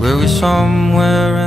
Were we somewhere